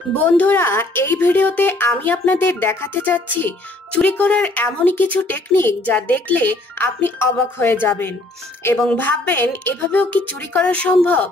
বন্ধুরা, এই ভিডিওতে আমি আপনাদের দেখাতে চাচ্ছি, চুরি করার এমনই কিছু টেকনিক যা দেখলে আপনি অবাক হয়ে যাবেন এবং ভাববেন, এভাবেও কি চুরি করা সম্ভব?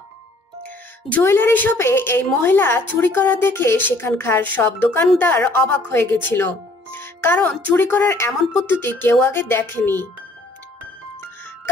জুয়েলারি শপে এই মহিলা চুরি করা দেখে সেখানকার সব দোকানদার অবাক হয়ে গেছিল। কারণ চুরি করার এমন পদ্ধতি কেউ আগে দেখেনি।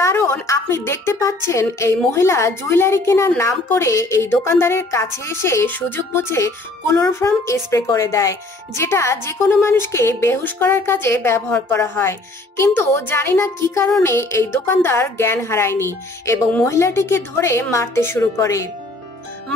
কারণ আপনি দেখতে পাচ্ছেন এই মহিলা জুয়েলারি কেনার নাম করে এই দোকানদারের কাছে এসে সুযোগ বুঝে ক্লোরোফর্ম স্প্রে করে দেয়, যেটা যে কোনো মানুষকে বেহুশ করার কাজে ব্যবহার করা হয়। কিন্তু জানি না কি কারণে এই দোকানদার জ্ঞান হারায়নি এবং মহিলাটিকে ধরে মারতে শুরু করে।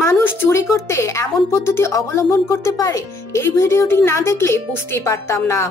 মানুষ চুরি করতে এমন পদ্ধতি অবলম্বন করতে পারে? এই ভিডিওটি না দেখলে বুঝতেই পারতাম না।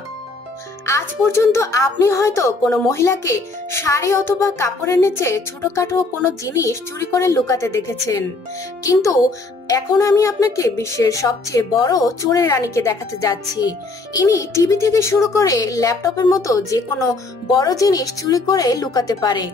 আজ পর্যন্ত আপনি হয়তো কোনো মহিলাকে শাড়ি অথবা কাপড়ের নিচে ছোটখাটো কোনো জিনিস চুরি করে লুকাতে দেখেছেন। কিন্তু এখন আমি আপনাকে বিশ্বের সবচেয়ে বড় চোরের রানীকে দেখাতে যাচ্ছি। ইনি টিভি থেকে শুরু করে ল্যাপটপের মতো যে কোনো বড় জিনিস চুরি করে লুকাতে পারে।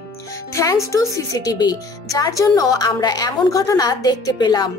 থ্যাঙ্কস টু সিসিটিভি, যার জন্য আমরা এমন ঘটনা দেখতে পেলাম।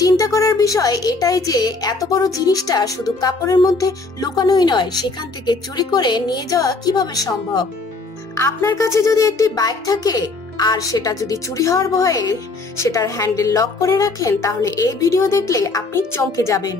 চিন্তা করার বিষয় এটাই যে এত বড় জিনিসটা শুধু কাপড়ের মধ্যে লুকানোই নয়, সেখান থেকে চুরি করে নিয়ে যাওয়া কীভাবে সম্ভব? আপনার কাছে যদি একটি বাইক থাকে আর সেটা যদি চুরি হওয়ার ভয়ে সেটার হ্যান্ডেল লক করে রাখেন, তাহলে এই ভিডিও দেখলে আপনি চমকে যাবেন।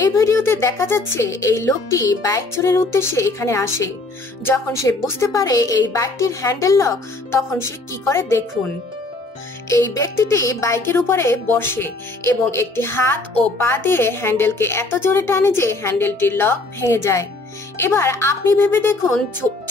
এই ভিডিওতে দেখা যাচ্ছে এই লোকটি বাইক চোরের উদ্দেশ্যে এখানে আসে। যখন সে বুঝতে পারে এই বাইকটির হ্যান্ডেল লক তখন সে কি করে দেখুন? এই ব্যক্তিটি বাইকের উপরে বসে এবং একটি হাত ও পা দিয়ে হ্যান্ডেলকে এত জোরে টানে যে হ্যান্ডেলটির লক ভেঙে যায়। এবার আপনি ভেবে দেখুন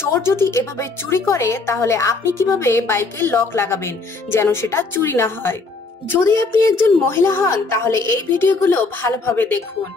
চোর যদি এভাবে চুরি করে, তাহলে আপনি কীভাবে বাইকে লক লাগাবেন যেন সেটা চুরি না হয়? যদি আপনি একজন মহিলা হন, তাহলে এই ভিডিওগুলো ভালোভাবে দেখুন।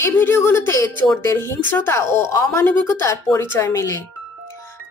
এই ভিডিওগুলোতে চোরদের হিংস্রতা ও অমানবিকতার পরিচয় মেলে।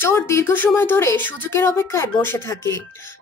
চোর দীর্ঘ সময় ধরে সুযোগের অপেক্ষায় বসে থাকে।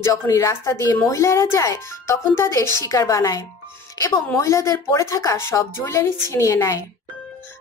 যখনই রাস্তা দিয়ে মহিলারা যায়, তখন তাদের শিকার বানায় এবং মহিলাদের পরে থাকা সব জুয়েলারি ছিনিয়ে নেয়।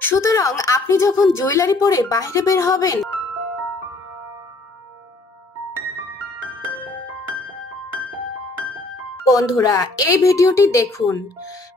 সুতরাং আপনি যখন জুয়েলারি পরে বাইরে বের হবেন, বন্ধুরা, এই ভিডিওটি দেখুন।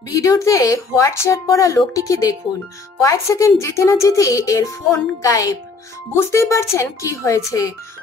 ভিডিওতে হোয়াটসঅ্যাপ পড়া লোকটিকে দেখুন। কয়েক সেকেন্ড যেতে না যেতে এর ফোন গায়েব। বুঝতেই পারছেন কি হয়েছে।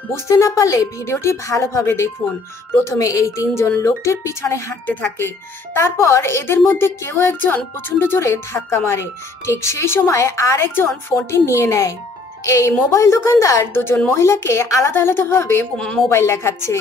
বুঝতে না পারলে ভিডিওটি ভালোভাবে দেখুন। প্রথমে এই তিনজন লোকটির পিছনে হাঁটতে থাকে। তারপর এদের মধ্যে কেউ একজন প্রচণ্ড জোরে ধাক্কা মারে। ঠিক সেই সময় আর একজন ফোনটি নিয়ে নেয়। এই মোবাইল দোকানদার দুজন মহিলাকে আলাদা আলাদা ভাবে মোবাইল দেখাচ্ছে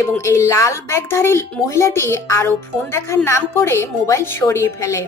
এবং এই লাল ব্যাগধারী মহিলাটি আরও ফোন দেখার নাম করে মোবাইল সরিয়ে ফেলে।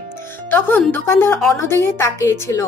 তখন দোকানদার অন্যদিকে তাকিয়েছিল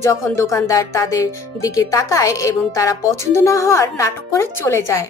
যখন দোকানদার তাদের দিকে তাকায় এবং তারা পছন্দ না হওয়ার নাটক করে চলে যায়।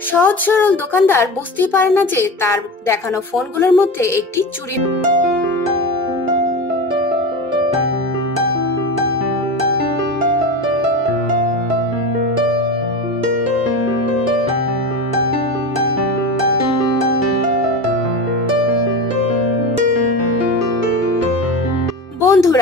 সহজ সরল দোকানদার বুঝতেই পারে না যে তার দেখানো ফোনগুলোর মধ্যে একটি চুরি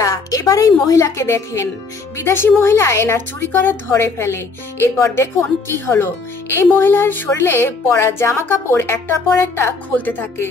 বন্ধুরা এবার এই মহিলাকে দেখেন। বিদেশি মহিলা এনার চুরি করা ধরে ফেলে। এরপর দেখুন কি হলো। এই মহিলার শরীরে পরা জামা কাপড় একটার পর একটা খুলতে থাকে।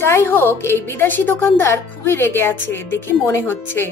যাই হোক, এই বিদেশি দোকানদার খুবই রেগে আছে দেখে মনে হচ্ছে।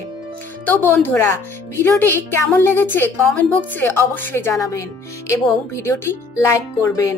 তো বন্ধুরা, ভিডিওটি কেমন লেগেছে কমেন্ট বক্সে অবশ্যই জানাবেন এবং ভিডিওটি লাইক করবেন।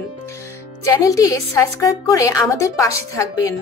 চ্যানেলটি সাবস্ক্রাইব করে আমাদের পাশে থাকবেন।